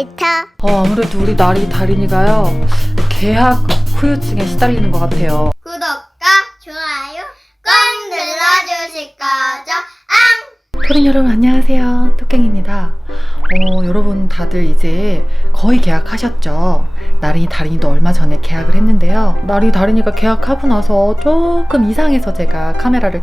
놀이터 어, 아무래도 우리 나리 다린이가요 계약 후유증에 시달리는 것 같아요. 구독과 좋아요 꼭 눌러주실 거죠? 앙! 토린 여러분 안녕하세요. 토깽입니다. 어, 여러분 다들 이제 거의 계약하셨죠? 나린이 다린이도 얼마 전에 계약을 했는데요. 나린이 다린이가 계약하고 나서 조금 이상해서 제가 카메라를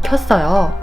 켰어요.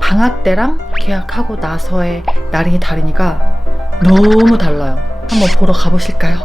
방학 때랑 계약하고 나서의 나린이 다린이가 너무 달라요. 한번 보러 가보실까요?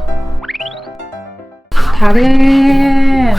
다린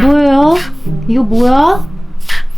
뭐예요? 이거 뭐야?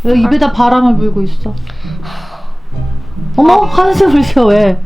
왜 입에다 바람을 불고 있어? 어머 한숨을 쉬어 왜?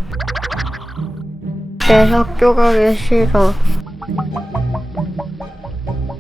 내 학교 가기 싫어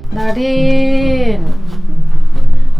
나린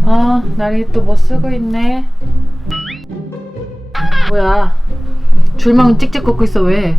아 나린 또 뭐 쓰고 있네 뭐야 줄망 찍찍 걷고 있어 왜?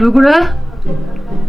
왜 그래?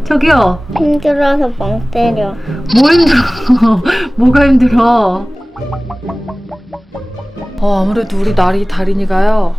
저기요 힘들어서 멍 때려 뭐 힘들어? 뭐가 힘들어? 어, 아무래도 우리 나리 다린이가요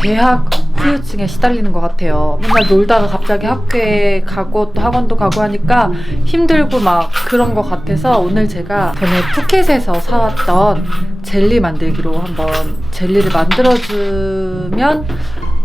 계약 후유증에 시달리는 것 같아요. 맨날 놀다가 갑자기 학교에 가고 또 학원도 가고 하니까 힘들고 막 그런 것 같아서 오늘 제가 전에 푸켓에서 사왔던 젤리 만들기로 한번 젤리를 만들어주면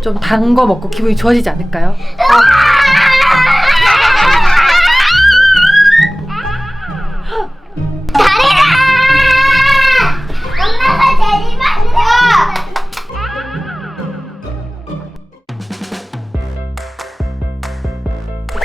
좀 단 거 먹고 기분이 좋아지지 않을까요? 엄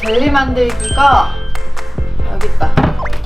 젤리 만들기가 여기 있다.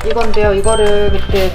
이건데요. 이거를 그때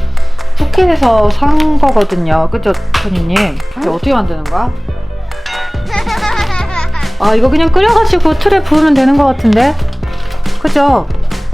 푸켓에서 산 거거든요. 그죠, 토니님? 이게 어떻게 만드는 거야? 아, 이거 그냥 끓여가지고 틀에 부으면 되는 것 같은데? 그죠?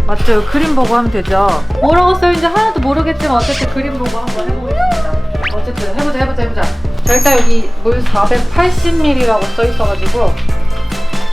맞죠? 그림 보고 하면 되죠? 뭐라고 써있는지 하나도 모르겠지만 어쨌든 그림 보고 한번 해보겠습니다. 어쨌든 해보자, 해보자, 해보자. 자, 일단 여기 물 480ml라고 써있어가지고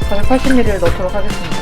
480ml를 넣도록 하겠습니다.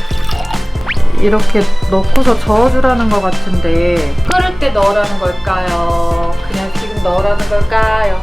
이렇게 넣고서 저어주라는 것 같은데 끓을 때 넣으라는 걸까요? 그냥 지금 넣으라는 걸까요?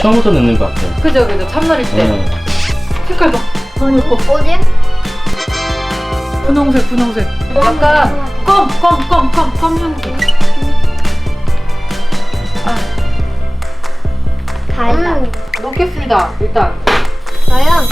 처음부터 넣는 것 같아요. 그죠 그죠 참나릴 때 네. 색깔 봐 너무 예뻐 어디? 분홍색 분홍색 약간 껌껌껌껌 껌 향기 달라 넣겠습니다 일단 과연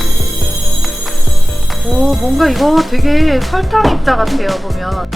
오 뭔가 이거 되게 설탕 입자 같아요 보면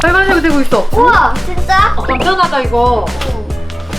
빨간색 되고 있어 우와 진짜? 아, 간편하다 이거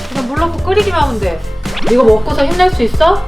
그냥 물 넣고 끓이기만 하면 돼 이거 먹고서 힘낼 수 있어?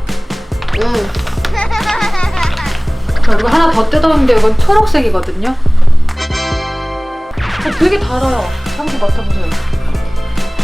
응 자, 그리고 하나 더 뜯었는데 이건 초록색이거든요. 어, 되게 달아요. 향기 맡아보세요.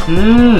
음,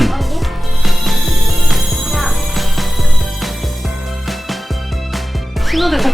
신호등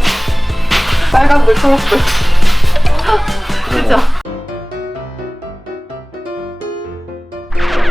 빨간불, 초록불. 그죠?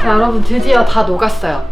자, 여러분 드디어 다 녹았어요.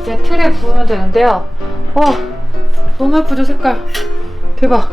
이제 틀에 부으면 되는데요. 와, 너무 예쁘죠, 색깔. 대박.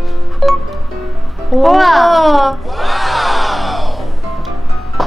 우와.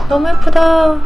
너무 예쁘다.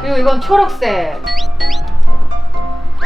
그리고 이건 초록색.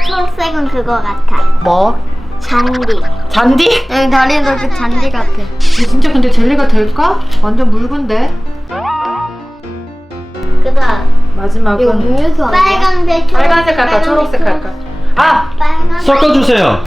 초록색은 그거 같아 뭐? 잔디 잔디? 여기 다리도 그 잔디 같아 진짜 근데 젤리가 될까? 완전 묽은데? 그다음 마지막은 음료수 빨간색 빨간색 할까? 초록색 할까? 아! 빨간색 섞어주세요.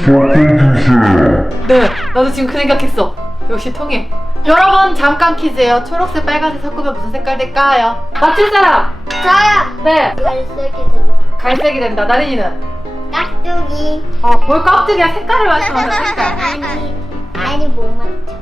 네, 나도 지금 그 생각했어. 역시 통해. 여러분 잠깐 퀴즈예요. 초록색, 빨간색 섞으면 무슨 색깔 될까요? 맞출 사람? 저요 네, 갈색이 된다 갈색이 된다. 나린이는? 깍두기 아, 뭘 깜짝이야. 색깔을 말씀하는 색깔. 아니 아니 못 맞춰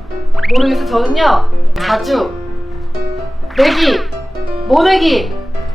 모르겠어. 저는요, 자주, 내기, 모내기,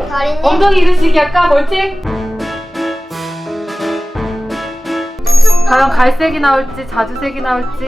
다리는 엉덩이 이르시기 할까? 뭘지? 과연 갈색이 나올지, 자주색이 나올지.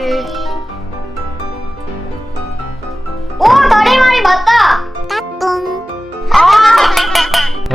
오 다리 말이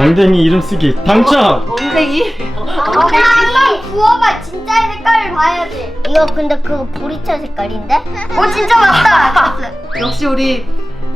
엉덩이 이름 쓰기 당첨. 엉덩이? 엉덩이 한번 부어봐 진짜 색깔을 봐야지 이거 근데 그거 보리차 색깔인데? 오 진짜 맞다 역시 우리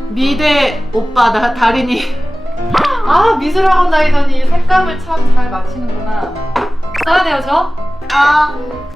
미대 오빠 나 다린이 아 미술학원 다니더니 색감을 참 잘 맞히는구나 써야 돼요 저? 어.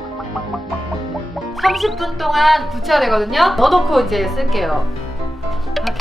30분 동안 붙여야 되거든요 넣어놓고 이제 쓸게요 아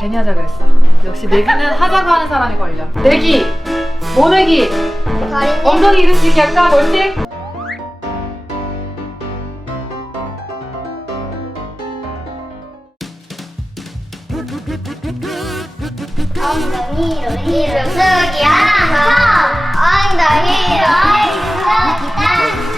괜히 하자 그랬어 역시 내기는 하자고 하는 사람이 걸려 내기 모내기 다리님. 엉덩이 이름씩 할까 뭘지? 엉덩이로 이름 쓰기 하나 엉덩이로 이름 쓰기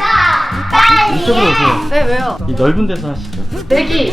딴 이쪽으로 오세요. 네 왜요? 이 넓은 데서 하시죠. 내기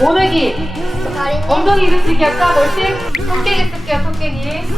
모내기. 엉덩이 이름씩 할까 뭘지? 토끼기 쓸게요 토끼기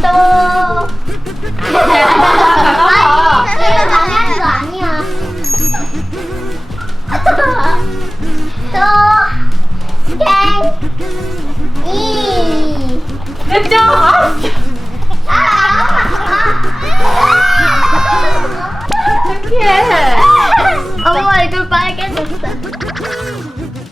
또. 아,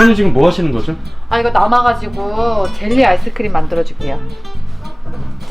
이거는 지금 뭐 하시는 거죠? 아 이거 남아가지고 젤리 아이스크림 만들어줄게요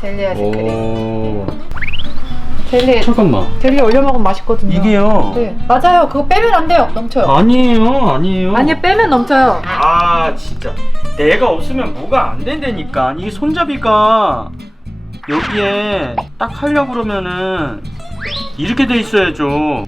젤리 아이스크림 오. 젤리 잠깐만. 젤리 올려 먹으면 맛있거든요 이게요. 네 맞아요 그거 빼면 안 돼요 넘쳐요 아니에요, 아니에요. 아니 빼면 넘쳐요 아 진짜 내가 없으면 뭐가 안 된다니까 이게 손잡이가 여기에 딱 하려고 그러면은 이렇게 돼 있어야죠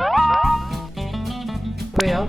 왜요?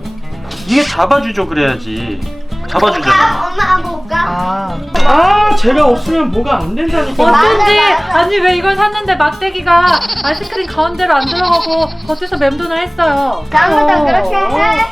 이게 잡아주죠 그래야지 잡아주죠 아, 엄마 하고 올까? 아 아 제가 없으면 뭐가 안 된다니까 어쩐지 맞아. 아니 왜 이걸 샀는데 막대기가 아이스크림 가운데로 안 들어가고 겉에서 맴돈을 했어요 다음부터 어. 그렇게 해.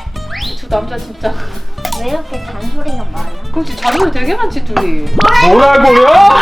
저 남자 진짜 왜 이렇게 잔소리가 많아? 그렇지 잔소리 되게 많지 둘이 뭐라고요? 너나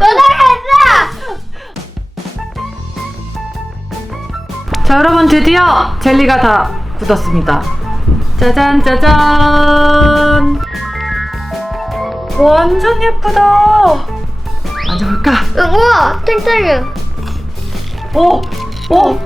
했어! 자 여러분 드디어 젤리가 다 굳었습니다 짜잔 짜잔 완전 예쁘다 앉아볼까? 우와, 탱탱이. 오! 오!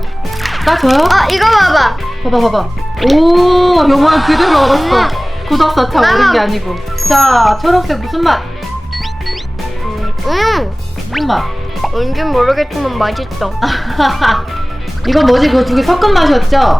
나 줘요? 아, 이거 봐봐. 봐봐 봐봐 오 요만 그대로 얼었어 굳었어 참 얼은 게 나만. 아니고 자 초록색 무슨 맛? 음, 무슨 맛? 뭔진 모르겠지만 맛있어. 이건 뭐지? 그거 두 개 섞은 맛이었죠?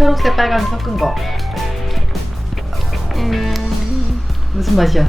초록색 빨간 섞은 거 음, 무슨 맛이야?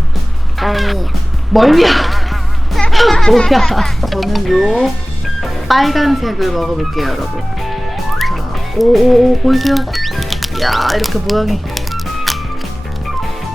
아니. 멀미야. 뭐야? 저는 요 빨간색을 먹어볼게요, 여러분. 자, 오오오 보이세요? 야 이렇게 모양이.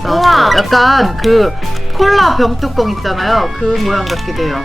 나왔어요. 우와. 약간 그 콜라 병뚜껑 있잖아요. 그 모양 같기도 해요.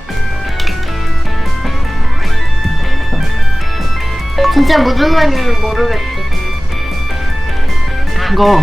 진짜 무슨 맛인지 모르겠지. 이거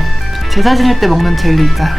제사 지낼 때 먹는 젤리 있잖아.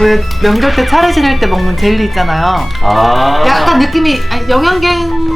왜 명절 때 차례 지낼 때 먹는 젤리 있잖아요. 아 약간 느낌이 아니, 영양갱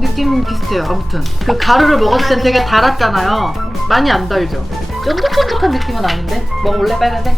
느낌 비슷해요. 아무튼 그 가루를 먹었을 땐 되게 달았잖아요. 많이 안 달죠. 쫀득쫀득한 느낌은 아닌데 먹어볼래 빨간색?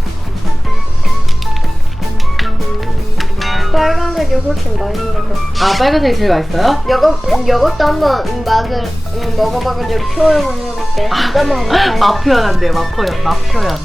빨간색이 훨씬 맛있는 거. 아 빨간색이 제일 맛있어요? 이거 이것도 한번 맛을 음, 먹어봐가지고 표현을 해볼게. 진짜 먹어볼게. 맛 표현 한대 맛 표현 맛 표현.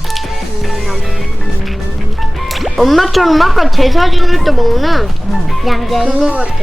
음, 엄마처럼 아까 제사 지낼 때 먹는 음. 양갱이 그거 같아.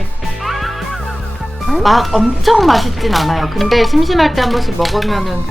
막 엄청 맛있진 않아요. 근데 심심할 때 한 번씩 먹으면은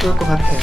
좋을 것 같아요.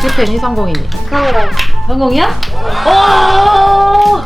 실패니 성공이니? 성공. 성공이야? 오!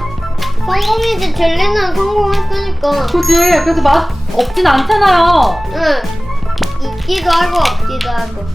성공이지 젤리는 성공했으니까. 그지? 그래서 맛 없진 않잖아요. 응. 있기도 하고 없기도 하고.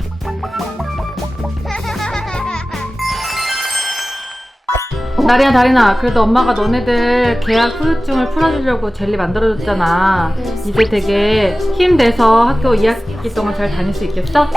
나리야 다리나 그래도 엄마가 너네들 계약 후유증을 풀어주려고 젤리 만들어줬잖아. 이제 되게 힘내서 학교 2학기 동안 잘 다닐 수 있겠어?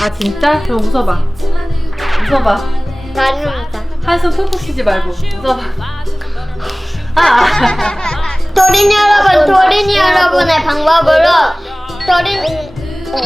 아 진짜? 그럼 웃어봐. 웃어봐. 다리입니다. 한숨 푹푹 쉬지 말고. 웃어봐. 아 도린 여러분, 도린 여러분의 방법으로 도린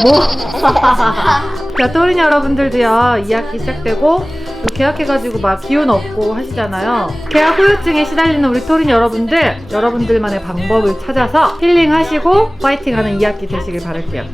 뭐? 자, 또린 여러분들도요, 2학기 시작되고, 또 계약해가지고 막 기운 없고 하시잖아요. 계약 후유증에 시달리는 우리 토린 여러분들, 여러분들만의 방법을 찾아서 힐링하시고 파이팅하는 2학기 되시길 바랄게요.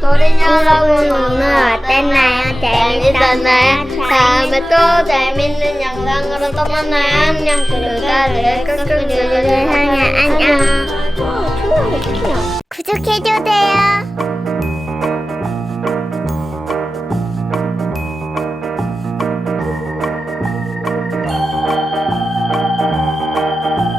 도린 여러분 오늘 어땠나요? 재밌었나요? 다음에 또 재밌는 영상으로 또 만나요. 안녕. 구독자를 꾹꾹 눌러주세요. 안녕. 구독해주세요.